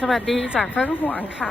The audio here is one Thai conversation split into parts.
สวัสดีจากเฟิ่งห่วงค่ะ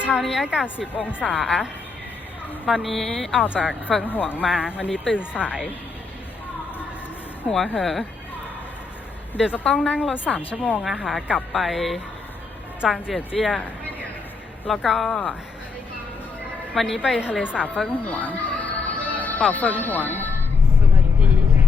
เช้านี้อากาศ 10 องศา ตอนนี้ออกจากเฟิงห่วงมา วันนี้ตื่นสาย หัวเหอะเดี๋ยวจะต้องนั่งรถ 3 ชั่วโมงนะคะ กลับไปจางเจียเจีย แล้วก็ วันนี้ไปทะเลสาบเฟิงห่วง เป่าเฟิงห่วง สวัสดีค่ะ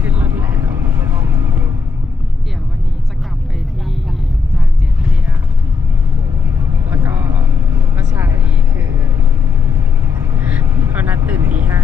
ขึ้นรถแล้ว เดี๋ยววันนี้จะกลับไปที่จางเจียเจีย แล้วก็เมื่อเช้านี้คือเขานัดตื่นตีห้า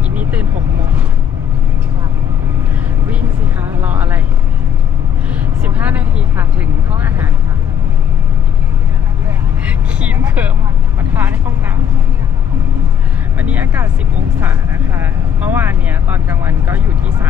อินนี่ตื่นหกโมงวิ่งสิคะ รออะไรสิบห้านาทีค่ะ ถึงห้องอาหารค่ะคีมเคิมมาทาในห้องน้ำวันนี้อากาศ 10 องศานะคะ เมื่อวานเนี้ยตอนกลางวันก็อยู่ที่ 30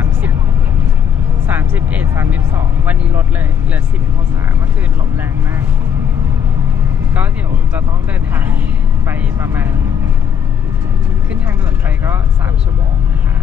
31 32 วันนี้ลดเลย เหลือ 10องศาเมื่อคืนลมแรงมาก ก็เดี๋ยวจะต้องเดินทางไปประมาณ ขึ้นทางด่วนไปก็ 3 ชั่วโมงนะคะ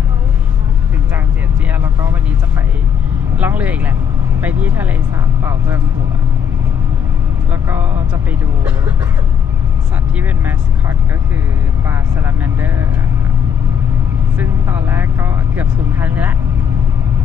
ถึงจางเจียเจีย แล้วก็วันนี้จะไปล่องเรืออีกแหละ ไปที่ทะเลสาบเป่าเฟิงหัว แล้วก็จะไปดูสัตว์ที่เป็นแมสคอตก็คือปลาซาลาแมนเดอร์ซึ่งตอนแรกก็เกือบสูญพันธุ์แล้ว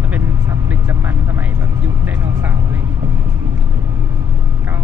จะเป็นสัตว์ดึกดำบรรพ์สมัยแบบยุคไดโนเสาร์อะไรอย่างเลยก็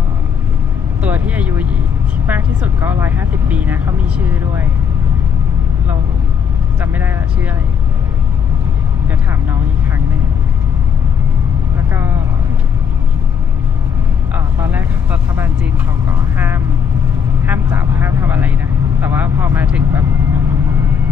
ตัวที่อายุ มากที่สุดก็ร้อยห้าสิบปีนะเขามีชื่อด้วย เราจำไม่ได้ละชื่ออะไร เดี๋ยวถามน้องอีกครั้งหนึ่ง แล้วก็เอ่อตอนแรกรัฐบาลจีนเขาก็ห้าม ห้ามจับห้ามทำอะไรนะ แต่ว่าพอมาถึงแบบ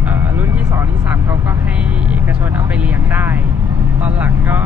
เอ่อรุ่นที่สองที่สามเขาก็ให้เอกชนเอาไปเลี้ยงได้ ตอนหลังก็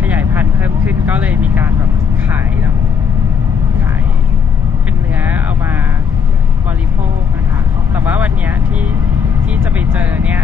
ขยายพันธุ์เพิ่มขึ้นก็เลยมีการแบบขายเนาะขายเป็นเนื้อเอามาบริโภคนะคะ แต่ว่าวันเนี้ยที่ที่จะไปเจอเนี่ย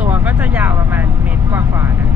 ตัวก็ จะยาวประมาณเมตรกว่าๆนะ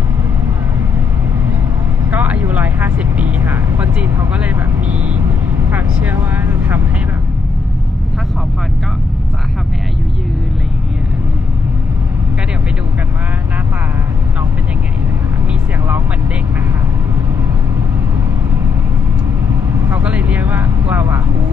ก็อายุร้อยห้าสิบปีค่ะ คนจีนเขาก็เลยแบบมีความเชื่อว่าจะทำให้แบบ ถ้าขอพรก็จะทำให้อายุยืนอะไรอย่างเงี้ย ก็เดี๋ยวไปดูกันว่าหน้าตาน้องเป็นยังไงนะคะ มีเสียงร้องเหมือนเด็กนะคะ เขาก็เลยเรียกว่าวาวาฮู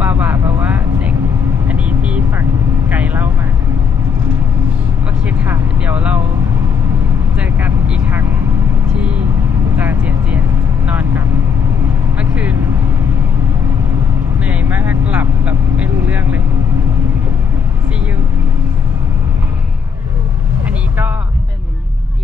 วาวาแปลว่าเด็ก อันนี้ที่ฝั่งไกลเล่ามา โอเคค่ะ เดี๋ยวเราเจอกันอีกครั้งที่จางเจียเจียนอนกัน เมื่อคืนเหนื่อยมากหลับแบบไม่รู้เรื่องเลย see you อันนี้ก็เป็น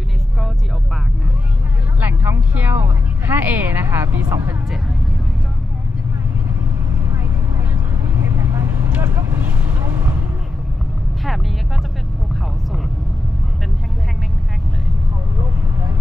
UNESCO Geo Park นะ แหล่งท่องเที่ยว 5A นะคะ ปี 2007 แถบนี้ก็จะเป็นภูเขาสูง เป็นแท่งๆแท่งๆเลย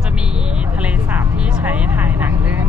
จะมีทะเลสาบที่ใช้ถ่ายหนังเรื่อง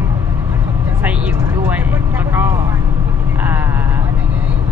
ไซอิ๋วด้วย แล้วก็อ่า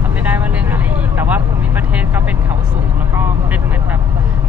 จำไม่ได้ว่าเรื่องอะไรอีก แต่ว่าภูมิประเทศก็เป็นเขาสูง แล้วก็เป็นเหมือนแบบ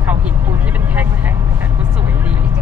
เขาหินปูนที่เป็นแท่งๆแต่ก็สวยดี จะ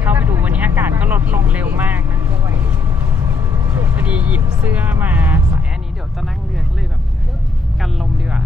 เข้าไปดูวันนี้อากาศก็ลดลงเร็วมากนะพอดีหยิบเสื้อมาใส่อันนี้เดี๋ยวจะนั่งเรือก็เลยแบบ กันลมดีกว่า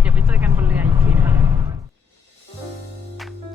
เดี๋ยวไปเจอกันบนเรืออีกทีนะ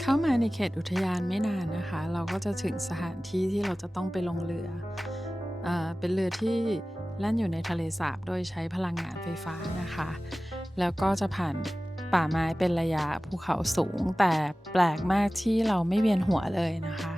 เข้ามาในเข ตอุทยานไม่นานนะคะ เราก็จะถึงสถานที่ที่เราจะต้องไปลงเรือเออเป็นเรือที่แล่นอยู่ในทะเลสาบโดยใช้พลังงานไฟฟ้านะคะ แล้วก็จะผ่านป่าไม้เป็นระยะภูเขาสูง แต่แปลกมากที่เราไม่เวียนหัวเลยนะคะ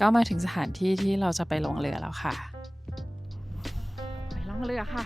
ก็มาถึงสถานที่ที่เราจะไปลงเรือแล้วค่ะ ไปล่องเรือค่ะ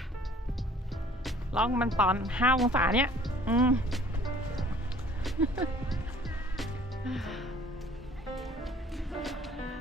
ล่องมันตอนห้าองศาเนี่ย อืม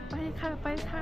ไปค่ะ ไปค่ะ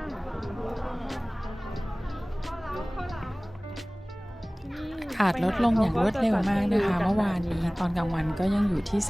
อาจลดลงอย่างรวดเร็วมากนะคะ เมื่อวานนี้ตอนกลางวันก็ยังอยู่ที่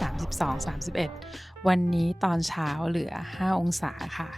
32-31 วันนี้ตอนเช้าเหลือ 5 องศาค่ะ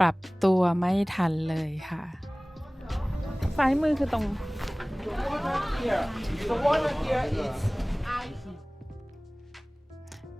ปรับตัวไม่ทันเลยค่ะ ซ้ายมือคือตรง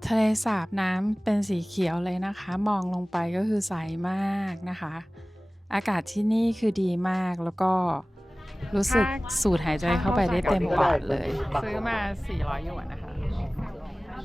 ทะเลสาบน้ำเป็นสีเขียวเลยนะคะ มองลงไปก็คือใสมากนะคะ อากาศที่นี่คือดีมากแล้วก็รู้สึกสูดหายใจเข้าไปได้เต็มปอดเลย ซื้อมา 400หยวนนะคะ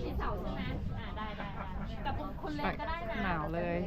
สีเสาใช่ไหมอ่าได้ได้ได้กับหนาวเลย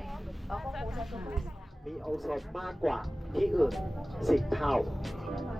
มีโอโซนมากกว่าที่อื่นสิบเท่า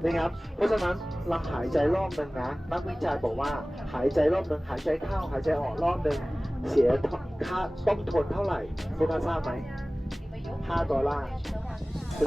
นะครับ เพราะฉะนั้นเราหายใจรอบหนึ่งนะนักวิจัยบอกว่าหายใจรอบหนึ่งหายใจเข้าหายใจออกรอบหนึ่งเสียค่าต้องทนเท่าไหร่คุณทราบไหมห้าดอลลาร์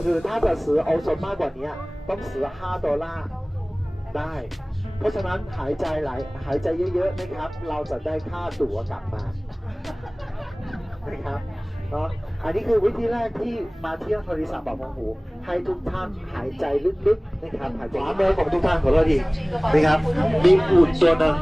คือถ้าจะซื้อโอโซนมากกว่านี้ต้องซื้อห้าดอลลาร์ได้ เพราะฉะนั้นหายใจหลายหายใจเยอะๆนะครับ เราจะได้ค่าตั๋วกลับมานะครับ เนาะอันนี้คือวิธีแรกที่มาเที่ยวทะเลสาบบ่อมงหู ให้ทุกท่านหายใจลึกๆนะครับหายใจขวามือของทุกท่านขอโทษทีนะครับ มีอูดตัวหนึ่ง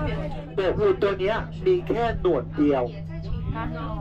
ตัวอูดตัวเนี้ยมีแค่หนวดเดียว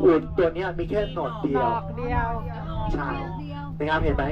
อูดตัวเนี้ยมีแค่หนวดเดีดยวอกเดียวใช่นะครับเห็นไหม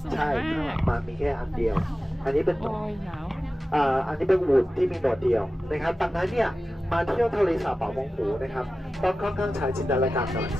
สวยใช่มากมันมีแค่อันเดียว อันนี้เป็นโอ้ยหนาวอ่าอันนี้เป็นอูดที่มีหนวดเดียวนะครับดังนั้นเนี่ยมาเที่ยวทะเลสาบป่าบงหูนะครับ ต้องค่อนข้างใช้จินตนาการหน่อย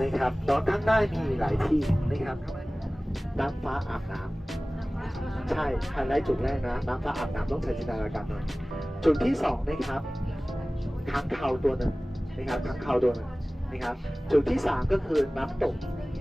นะครับตอนข้างใต้มีหลายที่นะครับน้ำฟ้าอาบน้ำใช่ไฮไลท์จุดแรกนะน้ำฟ้าอาบน้ำต้องใช้จินตนาการหน่อยจุดที่สองนะครับค้างคาวตัวหนึ่งนะครับค้างคาวตัวหนึ่งนะครับจุดที่สามก็คือน้ำตก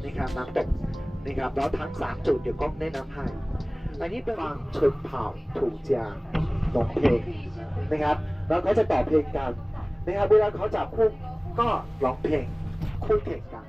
นะครับน้ำตกนะครับแล้วทั้งสามจุดเดี๋ยวก็แนะนำให้อันนี้เป็นฟังชนเผ่าถูกจางร้องเพลงนะครับแล้วเขาจะต่อเพลงกันนะครับเวลาเขาจับคู่ ก็ร้องเพลงคู่แข่งกัน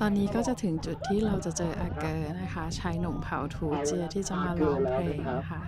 ตอนนี้ก็จะถึงจุดที่เราจะเจออาเกอร์นะคะชายหนุ่มเผ่าทูเจียที่จะมาร้องเพลงนะคะ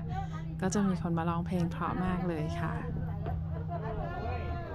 ก็จะมีคนมาร้องเพลงเพราะมากเลยค่ะ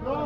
ก็จะ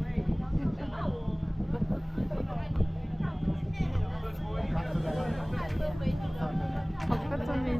มี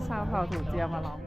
ชาวเผ่าถูเจียมาร้อง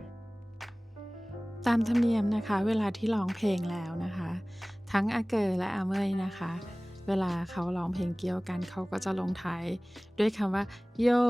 ตามธรรมเนียมนะคะ เวลาที่ร้องเพลงแล้วนะคะ ทั้งอาเกอร์และอาเมยนะคะ เวลาเขาร้องเพลงเกี่ยวกันเขาก็จะลงท้ายด้วยคำว่าโย่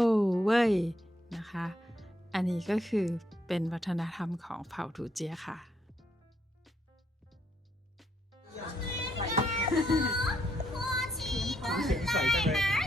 เว้ยนะคะ อันนี้ก็คือเป็นวัฒนธรรมของเผ่าถูเจียค่ะเสียงใสจังเลย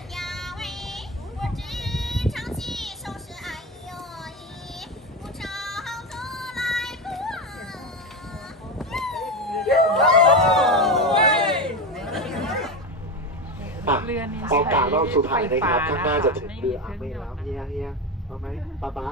อะเรือนี้พอกล่าวรอบสุดท้ายนะครับใช้ไฟฟ้าข้างหน้าจะถึงนะคะเรืออาไม่แล้วเฮียเฮียเอาไหมป๊าป๊า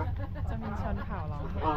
จะมีชนเผ่าร้องเพลงเอา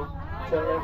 เชิญเลย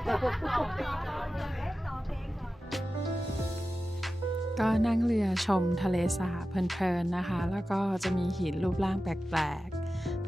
ก็นั่งเรือชมทะเลสาบเพลินๆนะคะ แล้วก็จะมีหินรูปร่างแปลกๆ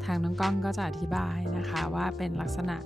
ทางน้องก้องก็จะอธิบายนะคะว่าเป็นลักษณะ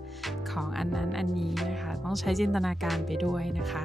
ของอันนั้นอันนี้นะคะ ต้องใช้จินตนาการไปด้วยนะคะ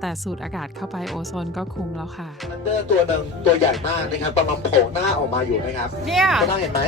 แต่สูดอากาศเข้าไปโอโซนก็คุ้มแล้วค่ะทันเดอร์ตัวหนึ่งตัวใหญ่มากนะครับกำลังโผล่หน้าออกมาอยู่นะครับเนี่ยก็ได้เห็นไหม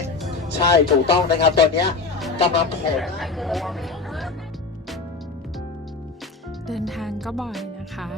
ใช่ถูกต้องนะครับตอนเนี้ยกำลังโผล่เดินทางก็บ่อยนะคะ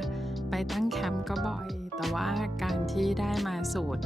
ไปตั้งแคมป์ก็บ่อย แต่ว่าการที่ได้มาสูด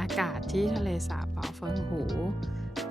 อากาศที่ทะเลสาบเป่าเฟิงหู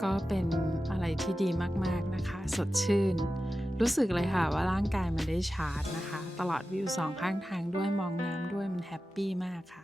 ก็เป็นอะไรที่ดีมากๆนะคะ สดชื่น รู้สึกเลยค่ะว่าร่างกายมันได้ชาร์จนะคะ ตลอดวิวสองข้างทางด้วยมองน้ำด้วยมันแฮปปี้มากค่ะ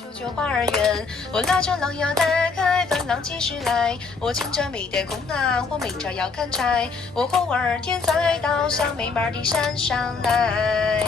出九花儿园，我拉着狼腰带，开帆浪继续来。我牵着美的公狼，我鸣着要砍柴。我红儿天在岛上美满的山上来。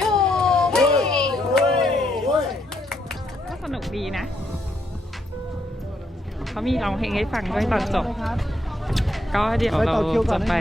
哟喂！ ก็สนุกดีนะ เขามีร้องเพลงให้ฟังด้วยตอนจบ ก็เดี๋ยวเราจะไป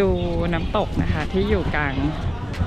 ดูน้ำตกนะคะ ที่อยู่กลาง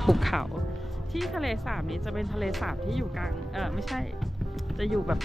ภูเขา ที่ทะเลสาบนี้จะเป็นทะเลสาบที่อยู่กลางเออไม่ใช่จะอยู่แบบ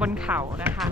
บนเขานะคะ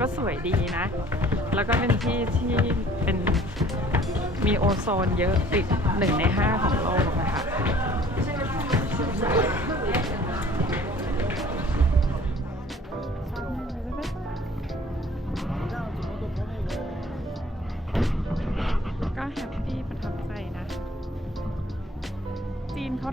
ก็สวยดีนะ แล้วก็เป็นที่ที่เป็นมีโอโซนเยอะติดหนึ่งในห้าของโลกนะคะ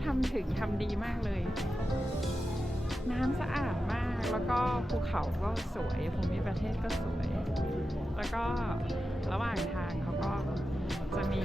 ทำถึงทำดีมากเลย น้ำสะอาดมากแล้วก็ภูเขาก็สวยภูมิประเทศก็สวย แล้วก็ระหว่างทางเขาก็จะมี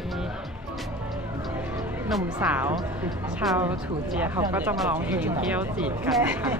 หนุ่มสาว ชาวถูเจียเขาก็จะมาร้องเพลงเปี้ยวจีบกันคะ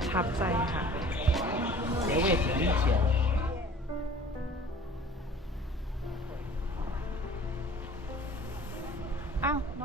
ประทับใจค่ะ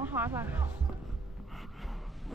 ะอสอะ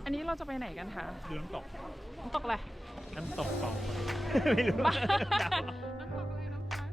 อันนี้เราจะไปไหนกันคะดูน้ำตกน้ำตกอะไรน้ำตกกอง ไม่รู้บ้าน้ำตกอะไรน้องคะ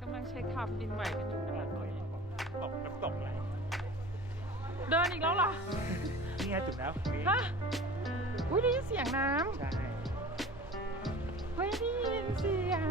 กำลังเช็คขับดินไหวกันอยู่นะคะตอนนี้ตกน้ำตกอะไรเดินอีกแล้วเหรอนี่ไงจุดแล้วนี่ฮะอุ้ยได้ยินเสียงน้ใช่ำเฮ้ยได้ยินเสียง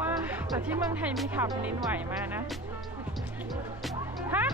ว่าแต่ที่เมืองไทยมีข่าวแผ่นดินไหวมานะ ฮะ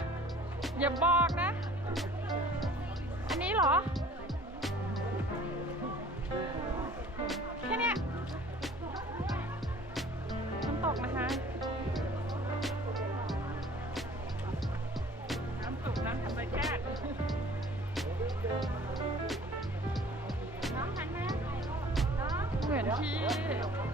อย่าบอกนะ อันนี้เหรอ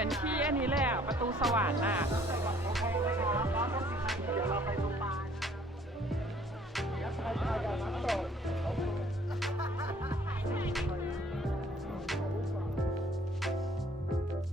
มือนที่อันนี้เลยอะ ประตูสวรรค์อะ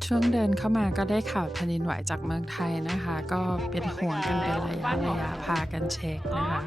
ช่วงเดินเข้ามาก็ได้ข่าวแผ่นดินไหวจากเมืองไทยนะคะ ก็เป็นห่วงกันเป็นระยะระยะพากันเช็คนะคะ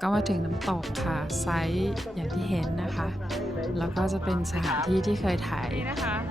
ก็มาถึงน้ำตกค่ะ ไซส์อย่างที่เห็นนะคะ แล้วก็จะเป็นสถานที่ที่เคยถ่าย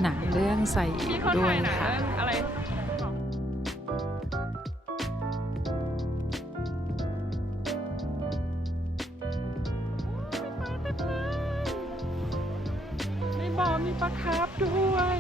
หนังเรื่องใส่อีกด้วยค่ะไรในบ่อมีปลาคาร์ฟด้วย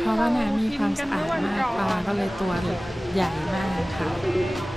เพราะว่าน้ำมีความสะอาดมากปลาก็เลยตัวใหญ่มากค่ะ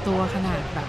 ตัวขนาดแบบ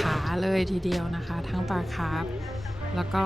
ขาเลยทีเดียวนะคะ ทั้งปลาคาร์ฟแล้วก็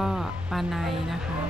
ปลาในนะคะ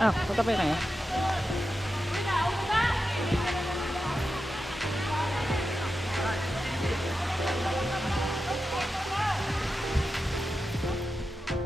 อ้าวเราจะไปไหน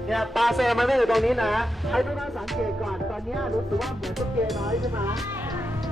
เนี่ยปลาเซลมันไม่อยู่ตรงนี้นะ ให้ทุกท่านสังเกตก่อน ตอนเนี้ยรู้สึกว่าเหมือนตุ๊กแกน้อยใช่ไหม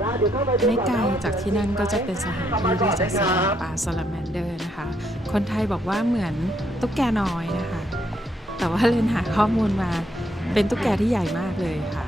นะเดี๋ยวเข้าไปดูไม่อนไกลนะว่จากที่นั่นก็จะเป็นสถานที่ที่จะสร้างปลาซาลาแมนเดอร์นะคะ คนไทยบอกว่าเหมือนตุ๊กแกน้อยนะคะ แต่ว่าเรนหาข้อมูลมาเป็นตุ๊กแกที่ใหญ่มากเลยค่ะ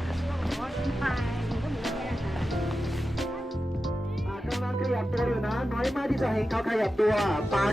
อ่ากำลังขยับตัวอยู่นะ น้อยมากที่จะเห็นเขาขยับตัว ปลา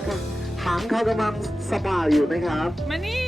หางเขากำลังสะบัดอยู่นะครับ มานี่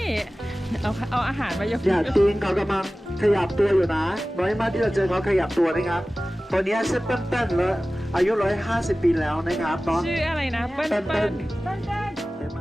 เอาเอาอาหารมายกอย่าตีนเขากำลังขยับตัวอยู่นะ น้อยมากที่เราเจอเขาขยับตัวนะครับตัวเนี้ยชื่อเปิ้ลเปิ้ลแล้วอายุ 150 ปีแล้วนะครับเนาะชื่ออะไรนะ เปิ้ลเปิ้ลเปิ้เปิ้ลลเห็นไหม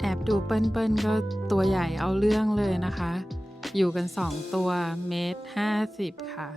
แอบดูเปิ้ลเปิ้ลก็ตัวใหญ่เอาเรื่องเลยนะคะ อยู่กัน 2 ตัวเมตรห้าสิบค่ะ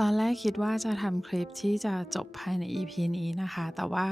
ตอนแรกคิดว่าจะทำคลิปที่จะจบภายใน EP นี้นะคะ แต่ว่า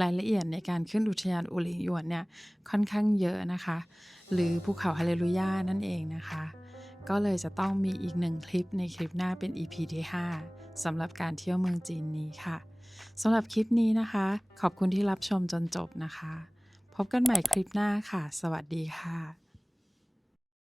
รายละเอียดในการขึ้นอุทยานอุลิงหยวนเนี่ยค่อนข้างเยอะนะคะ หรือภูเขาฮาเลลูยานั่นเองนะคะ ก็เลยจะต้องมีอีกหนึ่งคลิปในคลิปหน้าเป็น EP ที่ 5สำหรับการเที่ยวเมืองจีนนี้ค่ะสำหรับคลิปนี้นะคะ ขอบคุณที่รับชมจนจบนะคะ พบกันใหม่คลิปหน้าค่ะ สวัสดีค่ะ